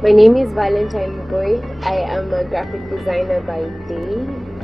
My name is Valentine Mghoi. I am a graphic designer by day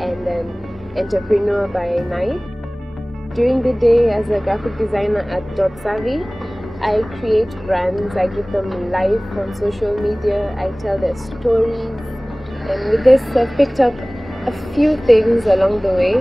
and an entrepreneur by night. During the day, as a graphic designer at Dot Savvy, I create brands, I give them life on social media, I tell their stories, and with this, I've picked up a few things along the way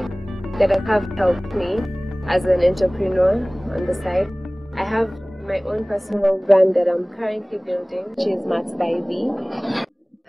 that have helped me as an entrepreneur on the side. I have my own personal brand that I'm currently building, which is Mats by Vee.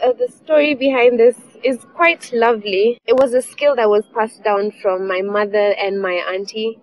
Uh, the story behind this is quite lovely. It was a skill that was passed down from my mother and my auntie.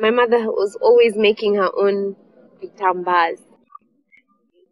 My mother was always making her own vitambas.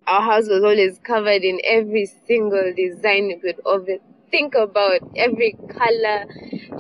Our house was always covered in every single design you could ever think about, every color.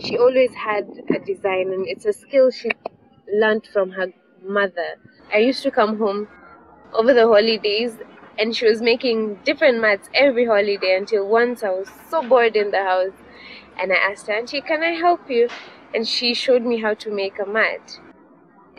She always had a design, and it's a skill she learned from her mother. I used to come home over the holidays and she was making different mats every holiday until once I was so bored in the house and I asked her, Auntie, can I help you? And she showed me how to make a mat.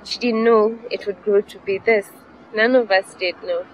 She didn't know it would grow to be this. None of us did know.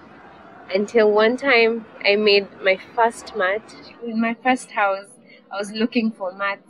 Until one time I made my first mat. In my first house, I was looking for mats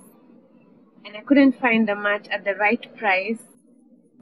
and I couldn't find the mat at the right price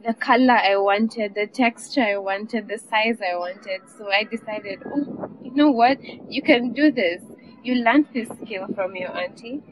the color I wanted, the texture I wanted, the size I wanted. So I decided, oh, you know what? You can do this. You learned this skill from your auntie,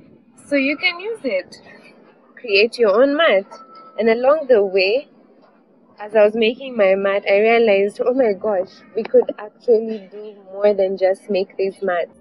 so you can use it. Create your own mat. And along the way, as I was making my mat, I realized, oh my gosh, we could actually do more than just make these mats.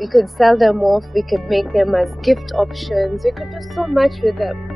We could sell them off, we could make them as gift options, we could do so much with them.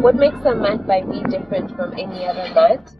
What makes a mat by me different from any other mat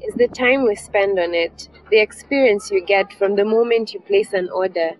is the time we spend on it, the experience you get from the moment you place an order.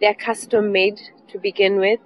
They're custom made to begin with,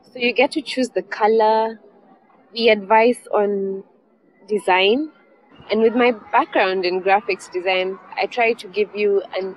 so you get to choose the color. We advise on design, and with my background in graphics design, I try to give you an,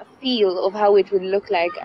a feel of how it would look like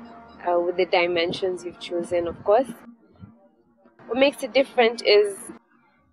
uh, with the dimensions you've chosen, of course. What makes it different is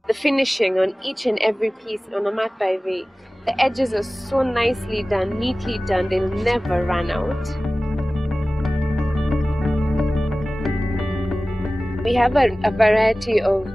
the finishing on each and every piece on a mat by Vee. The edges are so nicely done, neatly done, they'll never run out. We have a, a variety of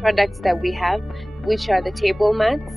products that we have, which are the table mats.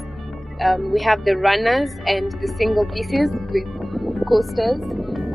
Um, we have the runners and the single pieces with coasters,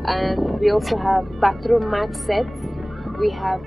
and we also have bathroom mat sets. We have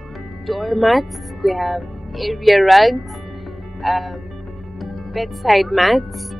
door mats, we have area rugs, um, bedside mats.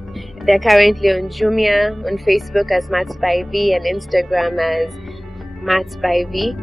They're currently on Jumia, on Facebook as Mats by Vee, and Instagram as Mats by Vee.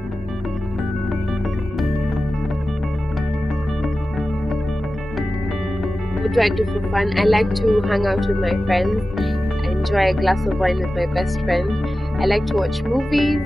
What do I do for fun? I like to hang out with my friends. I enjoy a glass of wine with my best friend. I like to watch movies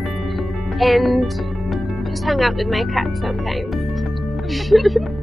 and just hang out with my cat sometimes.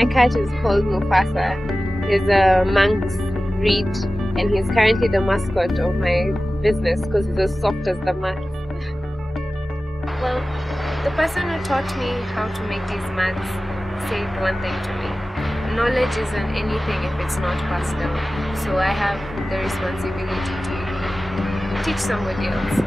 My cat is called Mufasa. He's a Manx breed and he's currently the mascot of my business because he's as soft as the mats. well, the person who taught me how to make these mats said one thing to me. Knowledge isn't anything if it's not passed down. So I have the responsibility to teach somebody else.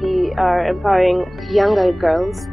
We are empowering younger girls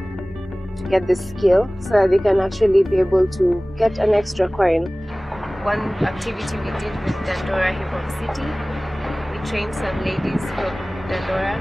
get this skill so that they can actually be able to get an extra coin. One activity we did with Dandora Hip Hop City, we trained some ladies from Dandora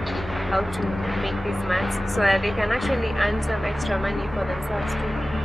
how to make these mats so that they can actually earn some extra money for themselves too.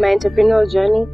My entrepreneurial journey,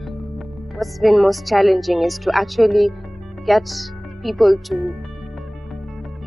what's been most challenging is to actually get people to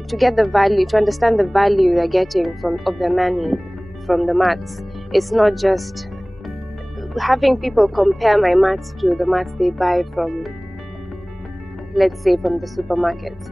to get the value, to understand the value they're getting from of their money from the mats. It's not just having people compare my mats to the mats they buy from, let's say, from the supermarkets.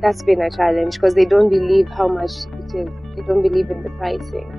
That's been a challenge because they don't believe how much it is. They don't believe in the pricing.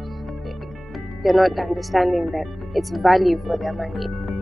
they're not understanding that it's value for their money.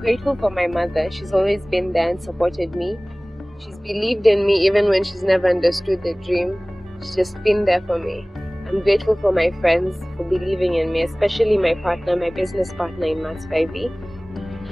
Grateful for my mother. She's always been there and supported me. She's believed in me even when she's never understood the dream. She's just been there for me. I'm grateful for my friends for believing in me, especially my partner, my business partner in Max 5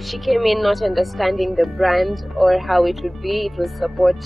She came in not understanding the brand or how it would be. It was support.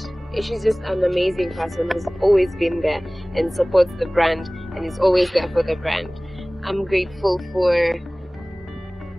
She's just an amazing person who's always been there and supports the brand and is always there for the brand. I'm grateful for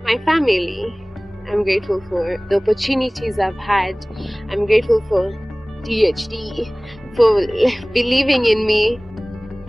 my family. I'm grateful for the opportunities I've had. I'm grateful for DHD for believing in me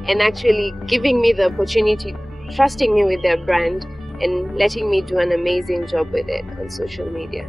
and actually giving me the opportunity, trusting me with their brand and letting me do an amazing job with it on social media.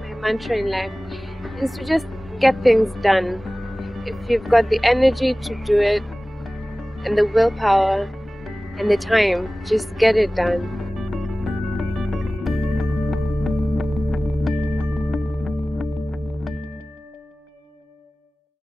My mantra in life is to just get things done. If you've got the energy to do it and the willpower and the time, just get it done.